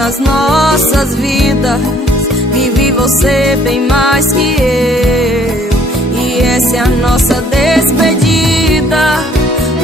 nas nossas vidas. Vivi você bem mais que eu. E essa é a nossa despedida.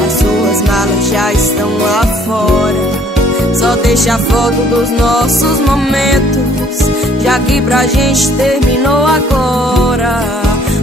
As suas malas já estão lá fora. Só deixa a foto dos nossos momentos. Já que pra gente terminou agora.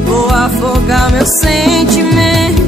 Vou afogar meu sentimento.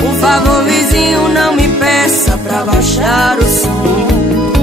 Por favor, vizinho, não me peça pra baixar o som.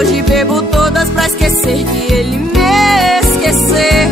Hoje bebo todas pra esquecer que ele me esqueceu.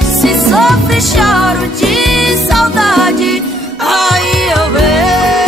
Se sofre, choro de saudade. Aí eu bebo.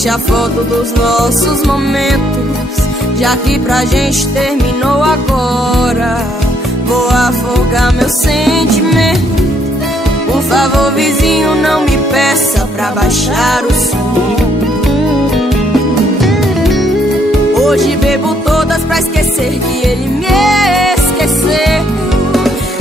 Só deixa a foto dos nossos momentos. Já que pra gente terminou agora. Vou afogar meu sentimento. Por favor, vizinho, não me peça pra baixar o som. Hoje bebo todas pra esquecer que ele me esqueceu.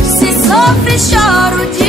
Se sofre, choro de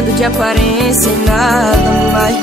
Vivendo de aparência e nada mais.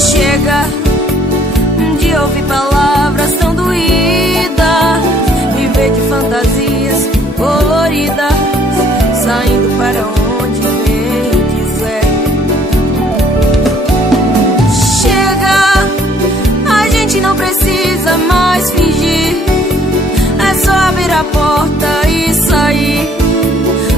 Chega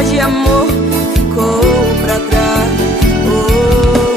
Palavras de amor ficou pra trás. Oh.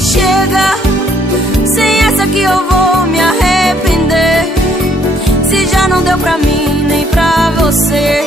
Chega, sem essa que eu vou me arrepender. Se já não deu pra mim nem pra você.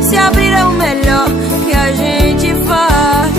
Se abrir é o melhor que a gente faz.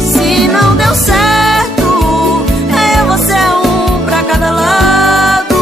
Se não deu certo, é eu, você é um pra cada lado.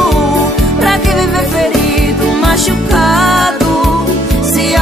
Pra que viver ferido, machucado?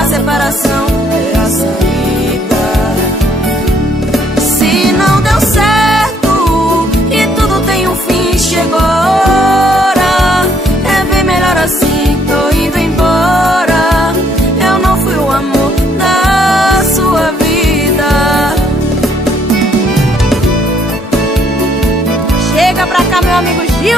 A separação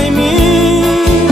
em mim.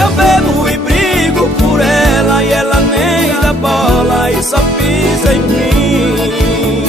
Eu bebo e brigo por ela E ela nem dá bola e só pisa em mim.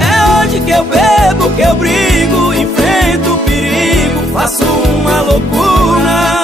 É hoje que eu bebo, que eu brigo Enfrento o perigo, faço uma loucura.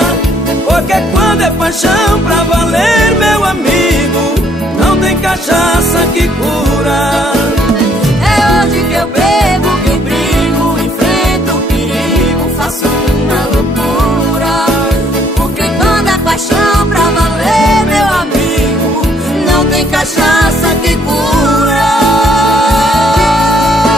Porque quando é paixão pra valer, meu amigo Não tem cachaça que cura.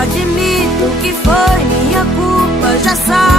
admito que foi minha culpa, já sabe.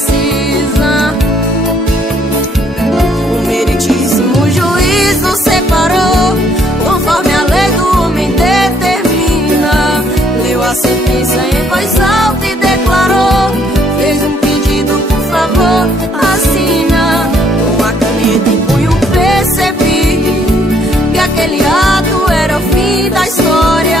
Aquele ato era o fim da história.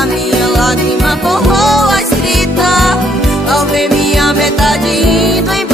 A minha lágrima borrou a escrita ao ver minha metade indo embora.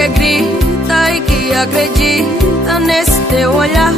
Que grita e que acredita nesse teu olhar.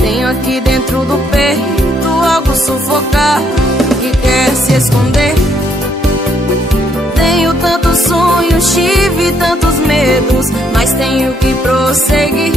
Tenho aqui dentro do peito algo sufocar que quer se esconder. Tenho tantos sonhos, tive tantos medos, mas tenho que prosseguir.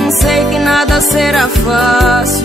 Não sei que nada será fácil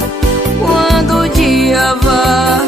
quando o dia vai.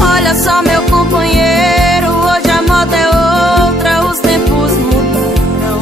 Olha só, meu companheiro, moda é outra, os tempos mudaram.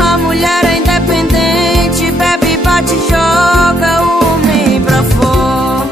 A mulher é independente, bebe, bate, joga o homem pra fora.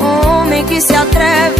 Homem que se atreve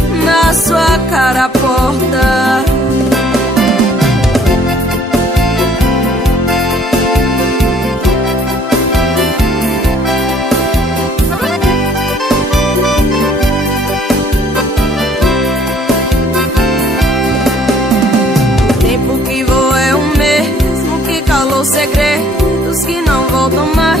calou segredos que não voltam mais.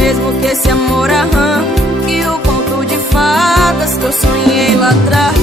Mesmo que esse amor arranque o conto de fadas que eu sonhei lá atrás.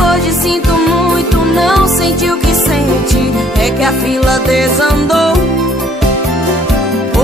Hoje sinto muito, não senti o que senti. É que a fila desandou.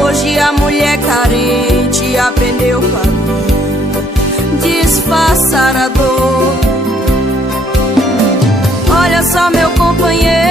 Hoje a mulher carente aprendeu com a vida disfarçar a dor. Olha só, meu companheiro,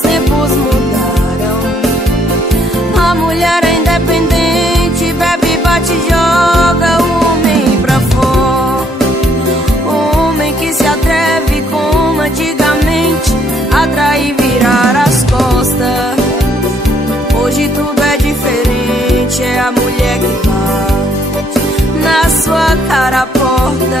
cara a porta.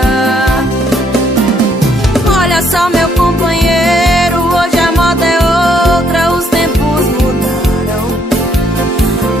Olha só, meu companheiro, hoje a moda é outra, os tempos mudaram.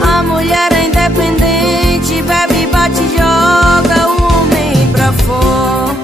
A mulher é independente, bebe, bate, joga o homem pra fora.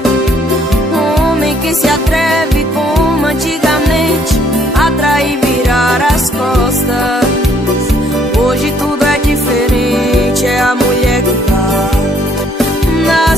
Um homem que se atreve como antigamente, atrair e virar as costas.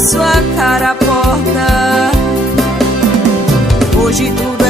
Sua cara a porta. Hoje tudo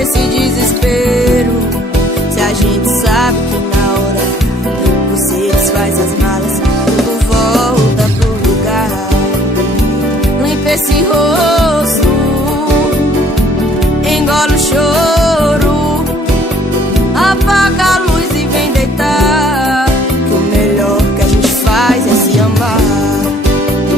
esse desespero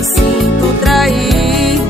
me sinto trair.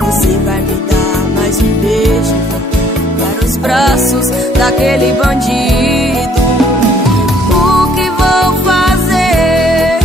Você vai me dar mais um beijo para os braços daquele bandido. O que vou fazer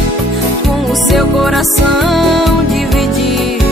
com o seu coração dividido?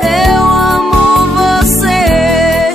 Eu amo você,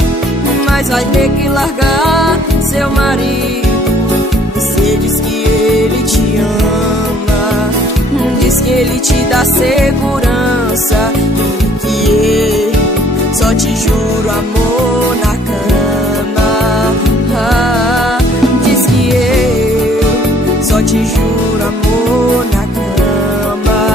mas vai ter que largar seu marido. que ele te dá segurança. Que só te juro, amor.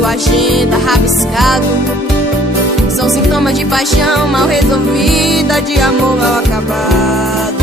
sua agenda rabiscado. São sintomas de paixão mal resolvida De amor mal acabado.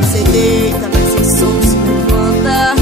Você deita, mas sem sono se levanta.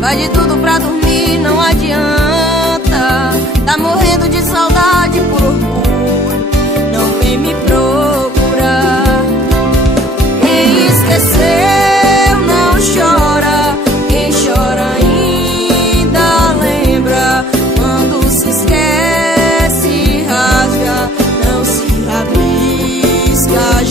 Vai de tudo pra dormir, não adianta. Tá morrendo de saudade por orgulho. Não vem me provar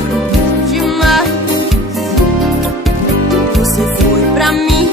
brilhou demais. Você foi pra mim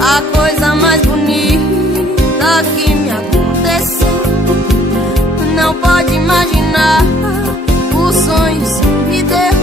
a coisa mais bonita que me aconteceu. Não pode imaginar os sonhos me deu.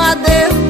que dá vontade.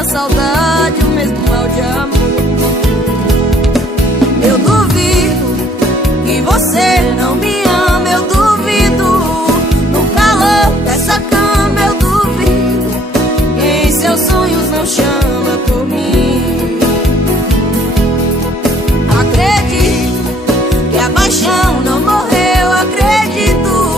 Mesma saudade, o mesmo mal de amor.